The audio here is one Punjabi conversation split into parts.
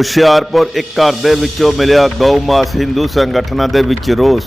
ਹੁਸ਼ਿਆਰਪੁਰ ਇੱਕ ਘਰ ਦੇ ਵਿੱਚੋਂ ਮਿਲਿਆ ਗਊ ਮਾਸ ਹਿੰਦੂ ਸੰਗਠਨਾਂ ਦੇ ਵਿੱਚ ਰੋਸ।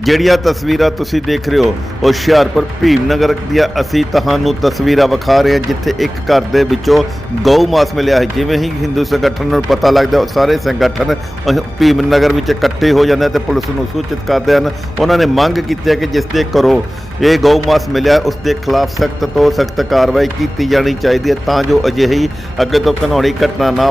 ਜਿਹੜੀਆਂ ਤਸਵੀਰਾਂ ਤੁਸੀਂ ਦੇਖ ਰਹੇ ਹੋ ਹੁਸ਼ਿਆਰਪੁਰ ਭੀਮਨਗਰ ਦੀਆਂ ਅਸੀਂ ਤੁਹਾਨੂੰ ਤਸਵੀਰਾਂ ਵਿਖਾ ਰਹੇ ਹਾਂ, ਜਿੱਥੇ ਇੱਕ ਘਰ ਦੇ ਵਿੱਚੋਂ ਗਊ ਮਾਸ ਮਿਲਿਆ ਹੈ। ਜਿਵੇਂ ਹੀ ਹਿੰਦੂ ਸੰਗਠਨ ਨੂੰ ਪਤਾ ਲੱਗਦਾ ਉਹ ਸਾਰੇ ਸੰਗਠਨ ਅਹ ਭੀਮਨਗਰ ਵਿੱਚ ਇਕੱਠੇ ਹੋ ਜਾਂਦੇ ਹਨ ਤੇ ਪੁਲਿਸ ਨੂੰ ਸੂਚਿਤ ਕਰਦੇ ਹਨ। ਉਹਨਾਂ ਨੇ ਮੰਗ ਕੀਤੀ ਹੈ ਕਿ ਜਿਸ ਦੇ ਘਰੋਂ ਇਹ ਗਊ ਮਾਸ ਮਿਲਿਆ ਉਸ ਦੇ ਖਿਲਾਫ ਸਖਤ ਤੋਂ ਸਖਤ ਕਾਰਵਾਈ ਕੀਤੀ ਜਾਣੀ ਚਾਹੀਦੀ ਹੈ, ਤਾਂ ਜੋ ਅਜਿਹੀ ਅੱਗੇ ਤੋਂ ਘਨੌਣੀ ਘਟਨਾ ਨਾ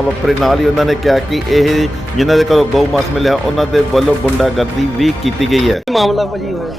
ਵਾਪਰੇ। ਨਾਲ ਹੀ ਉਹਨਾਂ ਨੇ ਕਿਹਾ ਕਿ ਇਹ ਜਿਨ੍ਹਾਂ ਦੇ ਘਰੋਂ ਗਊ ਮਾਸ ਮਿਲਿਆ, ਉਹਨਾਂ ਦੇ ਵੱਲੋਂ ਗੁੰਡਾਗਰਦੀ ਵੀ ਕੀਤੀ ਗਈ ਹੈ। ਮਾਮਲਾ ਭਾਜੀ ਹੋਇਆ?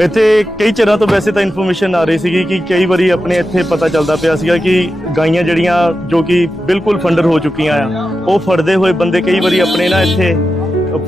ਇੱਥੇ ਕਈ ਚਿਰਾਂ ਤੋਂ ਵੈਸੇ ਤਾਂ ਇਨਫੋਰਮੇਸ਼ਨ ਆ ਰਹੀ ਸੀਗੀ ਕਿ ਕਈ ਵਾਰੀ ਆਪਣੇ ਇੱਥੇ ਪਤਾ ਚੱਲਦਾ ਪਿਆ ਸੀਗਾ ਕਿ ਗਾਈਆਂ ਜਿਹੜੀਆਂ ਜੋ ਕਿ ਬਿਲਕੁਲ ਫੰਡਰ ਹੋ ਚੁੱਕੀਆਂ ਆ, ਉਹ ਫੜਦੇ ਹੋਏ ਬੰਦੇ ਕਈ ਵਾਰੀ ਆਪਣੇ ਨਾ ਇੱਥੇ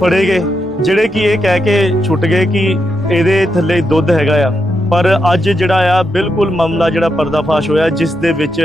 ਫੜੇ ਗਏ, ਜਿਹੜੇ ਕਿ ਇਹ ਕਹਿ ਕੇ ਛੁੱਟ ਗਏ ਕਿ ਇਹਦੇ ਥੱਲੇ ਦੁੱਧ ਹੈਗਾ ਆ। ਪਰ ਅੱਜ ਜਿਹੜਾ ਆ, ਬਿਲਕੁਲ ਮਾਮਲਾ ਜਿਹੜਾ ਪਰਦਾਫਾਸ਼ ਹੋਇਆ, ਜਿਸ ਦੇ ਵਿੱਚ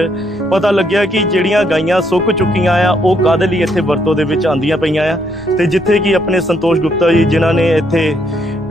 ਪਤਾ ਲੱਗਿਆ ਕਿ ਜਿਹੜੀਆਂ ਗਾਈਆਂ ਸੁੱਕ ਚੁੱਕੀਆਂ ਆ, ਉਹ ਕਾਹਦੇ ਲਈ ਇੱਥੇ ਵਰਤੋਂ ਦੇ ਵਿੱਚ ਆਂਦੀਆਂ ਪਈਆਂ ਆ। ਤੇ ਜਿੱਥੇ ਕਿ ਆਪਣੇ ਸੰਤੋਸ਼ ਗੁਪਤਾ ਜੀ, ਜਿਨ੍ਹਾਂ ਨੇ ਇੱਥੇ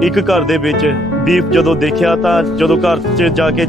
ਇੱਕ ਘਰ ਦੇ ਵਿੱਚ ਵੀ ਜਦੋਂ ਦੇਖਿਆ ਤਾਂ ਜਦੋਂ ਘਰ 'ਚ ਜਾ ਕੇ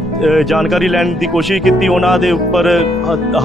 ਜਾਣਕਾਰੀ ਲੈਣ ਦੀ ਕੋਸ਼ਿਸ਼ ਕੀਤੀ, ਉਹਨਾਂ ਦੇ ਉੱਪਰ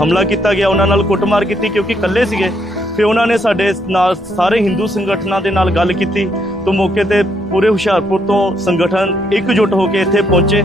ਹਮਲਾ ਕੀਤਾ ਗਿਆ, ਉਹਨਾਂ ਨਾਲ ਕੁੱਟਮਾਰ ਕੀਤੀ ਕਿਉਂਕਿ ਇਕੱਲੇ ਸੀਗੇ। ਫਿਰ ਉਹਨਾਂ ਨੇ ਸਾਡੇ ਨਾਲ ਸਾਰੇ ਹਿੰਦੂ ਸੰਗਠਨਾਂ ਦੇ ਨਾਲ ਗੱਲ ਕੀਤੀ ਤੋਂ ਮੌਕੇ ਤੇ ਪੂਰੇ ਹੁਸ਼ਿਆਰਪੁਰ ਤੋਂ ਸੰਗਠਨ ਇਕਜੁੱਟ ਹੋ ਕੇ ਇੱਥੇ ਪਹੁੰਚੇ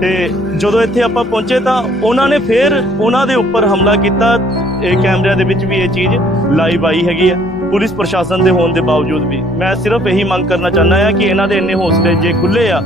ਤੇ ਜਦੋਂ ਇੱਥੇ ਆਪਾਂ ਪਹੁੰਚੇ ਤਾਂ ਉਹਨਾਂ ਨੇ ਫਿਰ ਉਹਨਾਂ ਦੇ ਉੱਪਰ ਹਮਲਾ ਕੀਤਾ। ਇਹ ਕੈਮਰਿਆਂ ਦੇ ਵਿੱਚ ਵੀ ਇਹ ਚੀਜ਼ ਲਾਈਵ ਆਈ ਹੈਗੀ ਹੈ। ਪੁਲਿਸ ਪ੍ਰਸ਼ਾਸਨ ਦੇ ਹੋਣ ਦੇ ਬਾਵਜੂਦ ਵੀ ਮੈਂ ਸਿਰਫ ਇਹੀ ਮੰਗ ਕਰਨਾ ਚਾਹੁੰਦਾ ਹਾਂ ਕਿ ਇਹਨਾਂ ਦੇ ਇੰਨੇ ਹੌਸਲੇ ਜੇ ਖੁੱਲੇ ਆ,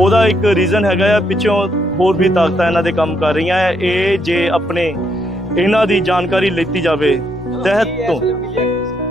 ਉਹਦਾ ਇੱਕ ਰੀਜ਼ਨ ਹੈਗਾ ਆ, ਪਿੱਛੋਂ ਹੋਰ ਵੀ ਤਾਕਤਾਂ ਇਹਨਾਂ ਦੇ ਕੰਮ ਕਰ ਰਹੀਆਂ ਆ। ਇਹ ਜੇ ਆਪਣੇ ਇਹਨਾਂ ਦੀ ਜਾਣਕਾਰੀ ਲੈਤੀ ਜਾਵੇ ਤਹਿਤ ਤੋਂ,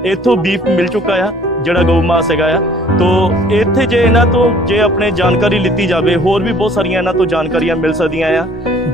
ਇੱਥੋਂ ਬੀਫ ਮਿਲ ਚੁੱਕਾ ਆ। ਜਿਹੜਾ ਗਊ ਮਾਸ ਹੈਗਾ ਆ, ਤੋ ਇੱਥੇ ਜੇ ਇਹਨਾਂ ਤੋਂ ਜੇ ਆਪਣੇ ਜਾਣਕਾਰੀ ਲਿੱਤੀ ਜਾਵੇ, ਹੋਰ ਵੀ ਬਹੁਤ ਸਾਰੀਆਂ ਇਹਨਾਂ ਤੋਂ ਜਾਣਕਾਰੀਆਂ ਮਿਲ ਸਕਦੀਆਂ ਆ,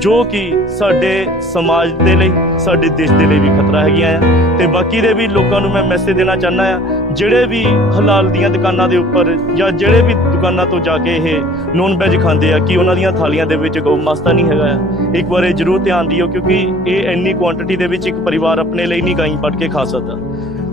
ਜੋ ਕਿ ਸਾਡੇ ਸਮਾਜ ਦੇ ਲਈ, ਸਾਡੇ ਦੇਸ਼ ਦੇ ਲਈ ਵੀ ਖਤਰਾ ਹੈਗੀਆਂ ਆ। ਤੇ ਬਾਕੀ ਦੇ ਵੀ ਲੋਕਾਂ ਨੂੰ ਮੈਂ ਮੈਸੇਜ ਦੇਣਾ ਚਾਹੁੰਦਾ ਆ, ਜਿਹੜੇ ਵੀ ਹਲਾਲ ਦੀਆਂ ਦੁਕਾਨਾਂ ਦੇ ਉੱਪਰ ਜਾਂ ਜਿਹੜੇ ਵੀ ਦੁਕਾਨਾਂ ਤੋਂ ਜਾ ਕੇ ਇਹ ਨੌਨ ਵੈਜ ਖਾਂਦੇ ਆ, ਕਿ ਉਹਨਾਂ ਦੀਆਂ ਥਾਲੀਆਂ ਦੇ ਵਿੱਚ ਗਊ ਮਾਸ ਤਾਂ ਨਹੀਂ ਹੈਗਾ ਆ? ਇੱਕ ਵਾਰ ਇਹ ਜ਼ਰੂਰ ਧਿਆਨ ਦਿਓ, ਕਿਉਂਕਿ ਇਹ ਇੰਨੀ ਕੁਆਂਟੀਟੀ ਦੇ ਵਿੱਚ ਇੱਕ ਪਰਿਵਾਰ ਆਪਣੇ ਲਈ ਨਹੀਂ ਗਾਈ ਪੜ ਕੇ ਖਾ ਸਕਦਾ।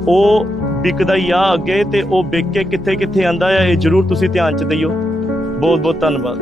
ਉਹ ਵਿਕਦਾ ਹੀ ਆ ਅੱਗੇ ਤੇ ਉਹ ਵਿਕ ਕੇ ਕਿੱਥੇ ਕਿੱਥੇ ਆਂਦਾ ਆ, ਇਹ ਜ਼ਰੂਰ ਤੁਸੀਂ ਧਿਆਨ ਚ ਦਿਓ। ਬਹੁਤ ਬਹੁਤ ਧੰਨਵਾਦ।